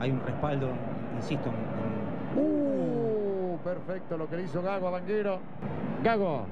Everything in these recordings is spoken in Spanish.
hay un respaldo, insisto, en, Uh, perfecto lo que le hizo Gago a Banguero. Gago.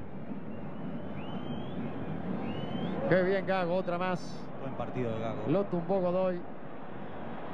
Qué bien Gago, otra más. buen partido de Gago. Lo tumbó Godoy.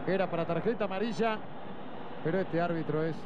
Era para tarjeta amarilla, pero este árbitro es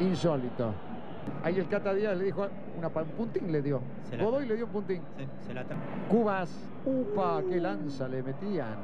insólito. Ahí el Cata Díaz le dijo una, un puntín le dio. Godoy le dio un puntín. Sí, se la Cubas, upa, qué lanza le metían.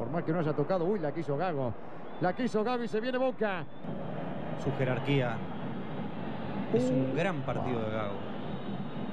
Por más que no haya tocado, uy, la quiso Gago. La quiso Gago y se viene Boca. su jerarquía. Es un gran Upa. partido de Gago.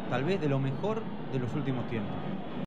Tal vez de lo mejor de los últimos tiempos.